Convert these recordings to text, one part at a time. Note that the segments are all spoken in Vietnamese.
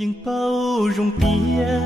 Nhưng bao rung kia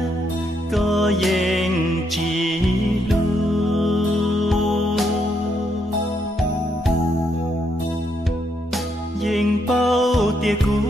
có dành chỉ lu dành bao tia cũ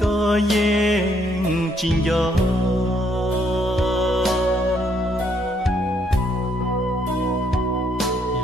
có dành chỉ gió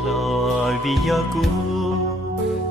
lò vì gió cũ,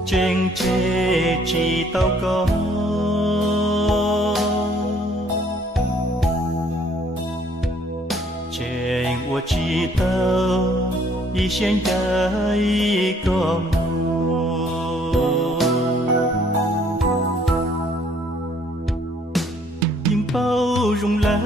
trên chê chỉ tao có. chi tao y xen tay có mùa nhưng bao rung lá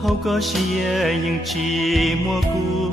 hầu có xia nhưng chỉ mua cũ.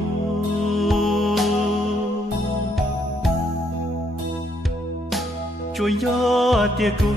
Chuối gió tia cũ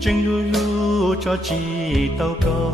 tranh lưu lưu cho chi tao có.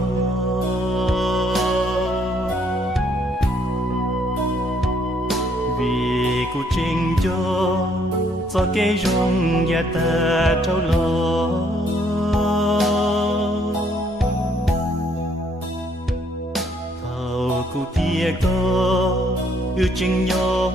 Vì cô trình cho cho cái rong nhà ta trâu lo. Thầu cô tia có yêu trình nhỏ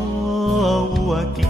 ua kia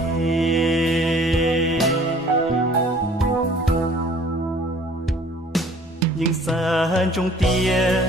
nhưng xa trong tia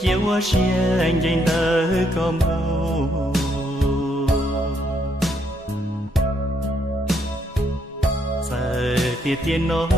chiều qua anh dành đỡ có mưu tia tia nó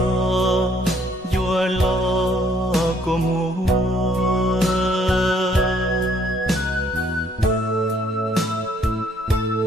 vua lo của mùa.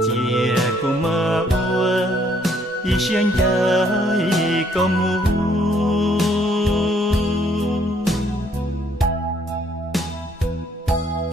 Chia của mơ ua y xiên dài có mùa.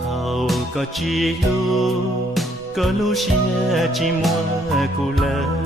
Thầu có chi lu có lu xia, chi mua cô lời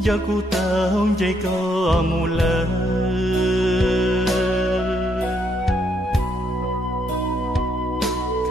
giờ cu tao dây có mù lơ.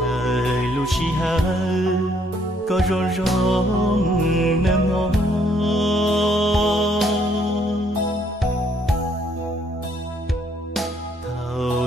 Thời lu chi ha có rong rong nơ mong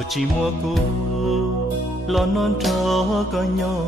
chỉ mua cũ lo non cho có nhỏ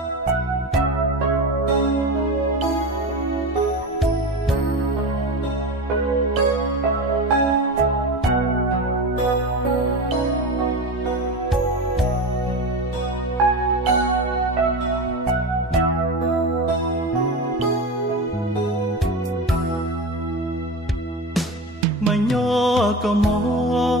lỡ mà nhỏ có mó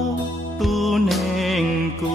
tu nền cu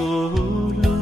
lu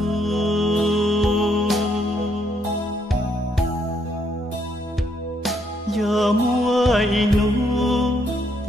giờ mua inu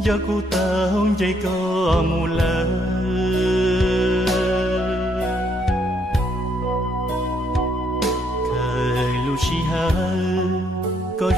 giờ cu tao dây mù thời chi có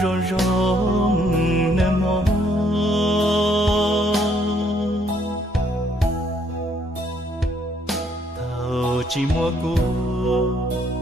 chỉ mua cũ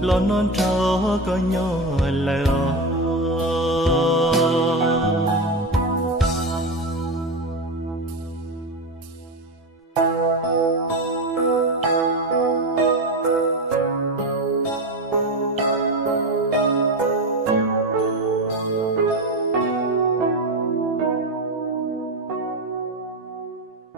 lo non cho có nhỏ lỡ